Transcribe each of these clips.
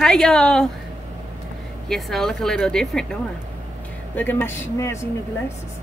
Hi y'all. Yes, I look a little different, don't I? Look at my snazzy new glasses.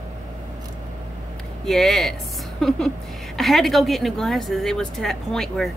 Yes. I had to go get new glasses. It was to that point where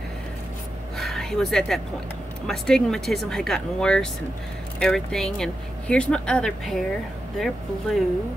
it was at that point. My stigmatism had gotten worse and everything. And here's my other pair. They're blue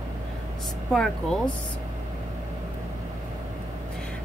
sparkles.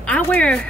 I wear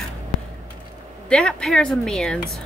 that pair's a men's.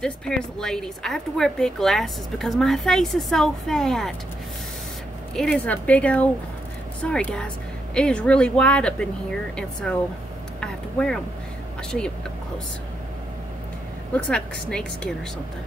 This pair's ladies. I have to wear big glasses because my face is so fat. It is a big old, sorry guys, it is really wide up in here and so I have to wear them. I'll show you up close. Looks like snake skin or something.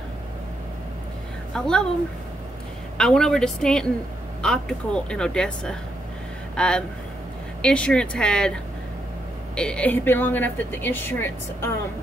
I love them. I went over to Stanton Optical in Odessa. Um, insurance had, it, it, had been long enough that the insurance um,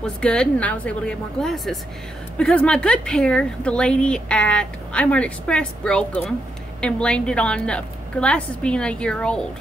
was good and I was able to get more glasses. Because my good pair, the lady at Eyemart Express broke them and blamed it on the glasses being a year old.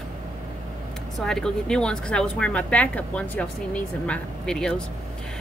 So I had to go get new ones because I was wearing my backup ones. Y'all seen these in my videos.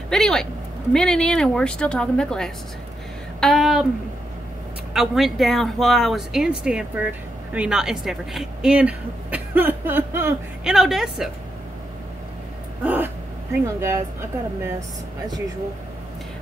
But anyway, minute in and we're still talking about glasses. Um, I went down while I was in Stanford. I mean, not in Stanford. In, in Odessa. Ugh, hang on, guys. I got a mess, as usual.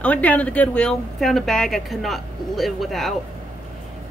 I went down to the Goodwill, found a bag I could not live without.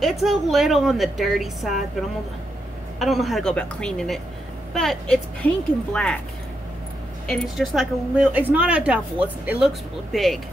It's a little on the dirty side, but I'm gonna, I don't know how to go about cleaning it. But it's pink and black. And it's just like a little, it's not a duffel. It's, it looks big,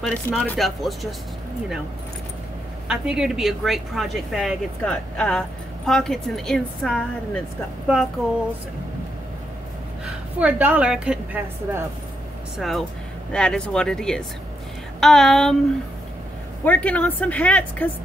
but it's not a duffel. It's just, you know, I figured it'd be a great project bag. It's got uh, pockets in the inside and it's got buckles. For a dollar, I couldn't pass it up. So that is what it is. Um, working on some hats because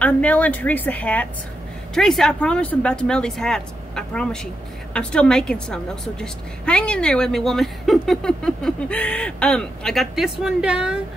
I'm mailing Teresa hats. Teresa, I promise I'm about to mail these hats. I promise you. I'm still making some though, so just hang in there with me, woman. um, I got this one done.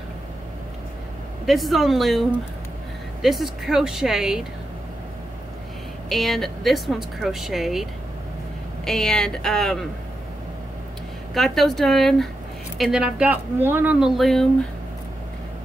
This is on loom. This is crocheted. And this one's crocheted. And um, got those done. And then I've got one on the loom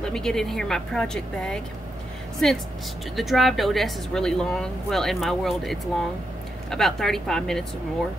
let me get in here my project bag. Since the drive to Odessa is really long, well, in my world, it's long. About 35 minutes or more.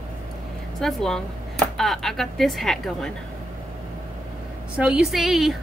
So that's long. Uh, I got this hat going. So you see,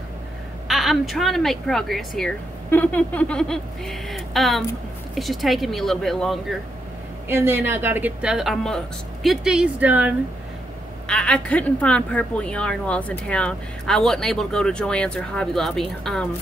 I am trying to make progress here. um, it's just taking me a little bit longer. And then I gotta get the, I'm gonna get these done I, I, couldn't find purple yarn while I was in town. I wasn't able to go to Joann's or Hobby Lobby. Um,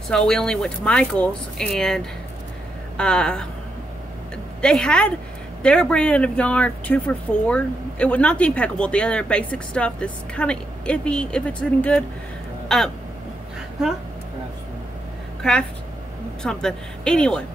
so we only went to Michael's and uh, they had their brand of yarn two for four. It was not the impeccable, the other basic stuff that's kind of iffy if it's any good. Um, huh? Craft something. Anyway,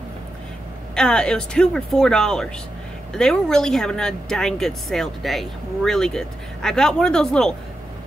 uh, it was two for four dollars they were really having a dang good sale today. Really good. I got one of those little,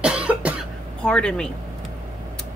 pardon me,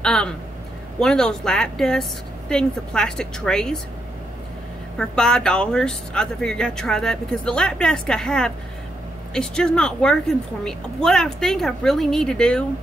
um, one of those lap desk things, the plastic trays, for $5. I figured I'd try that because the lap desk I have, it's just not working for me. What I think I really need to do,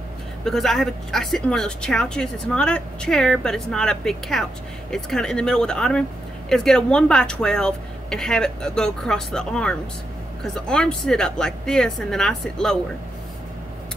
because I have a, I sit in one of those couches. It's not a chair, but it's not a big couch. It's kind of in the middle with the ottoman. Is get a 1 by 12 and have it go across the arms. Because the arms sit up like this and then I sit lower.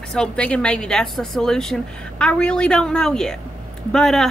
So I'm thinking maybe that's the solution. I really don't know yet. But uh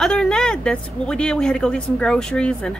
other than that that's what we did. We had to go get some groceries and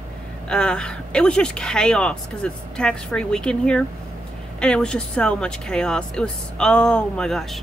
uh it was just chaos because it's tax-free weekend here. And it was just so much chaos. It was oh my gosh.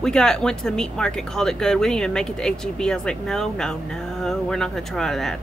We got went to the meat market called it good. We didn't even make it to HEB I was like no no no. We're not gonna try that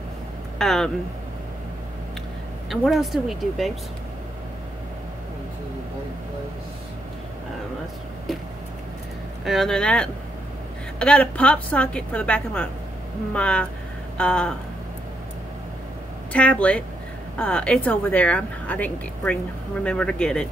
um and what else did we do, babes? Um, and other than that, I got a pop socket for the back of my my uh, tablet. Uh, it's over there. I'm, I did not get, bring remember to get it.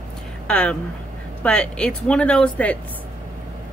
Um, but it's one of those that's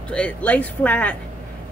it lays flat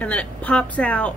and then it pops out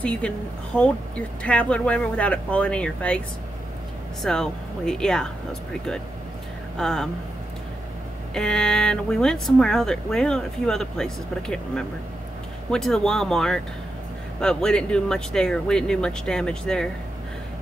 so you can hold your tablet or whatever without it falling in your face. So, we, yeah, that was pretty good. Um, and we went somewhere other, well, a few other places, but I can't remember. Went to the Walmart. but we didn't do much there. We didn't do much damage there.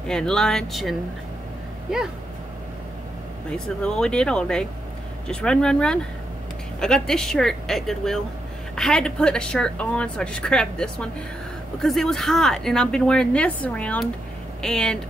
And lunch and yeah, basically what we did all day. Just run, run, run. I got this shirt at Goodwill. I had to put a shirt on, so I just grabbed this one because it was hot and I've been wearing this around and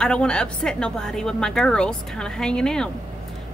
I don't want to upset nobody with my girls kind of hanging out.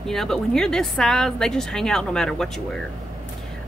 You know, but when you're this size, they just hang out no matter what you wear.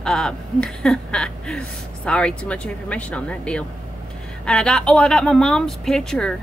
Uh, sorry, too much information on that deal. And I got, oh, I got my mom's picture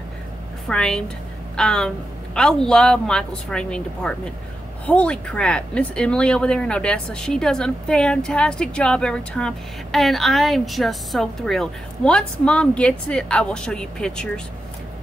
framed. Um, I love Michael's framing department. Holy crap, Miss Emily over there in Odessa, she does a fantastic job every time. And I'm just so thrilled. Once mom gets it, I will show you pictures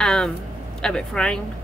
um, of it framed.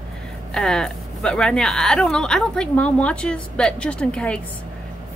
Uh, but right now, I don't know. I don't think mom watches, but just in case,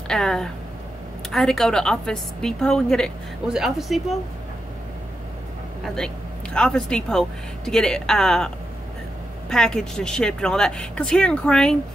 uh, I had to go to Office Depot and get it. Was it Office Depot? I think Office Depot to get it uh, packaged and shipped and all that. Because here in Crane,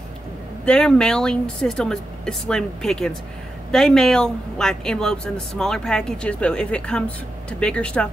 their mailing system is, is slim pickings. They mail like envelopes in the smaller packages, but if it comes to bigger stuff,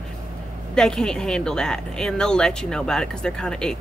they can't handle that, and they'll let you know about it because they're kind of ick.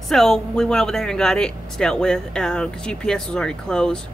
So we went over there and got it dealt with because uh, UPS was already closed.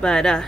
But uh,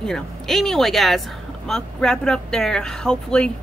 you know, anyway, guys, I'll wrap it up there. Hopefully,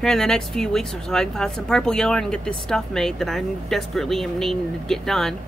here in the next few weeks or so, I can find some purple yarn and get this stuff made that I desperately am needing to get done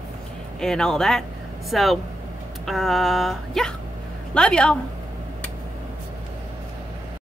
and all that. So, uh, yeah, love y'all.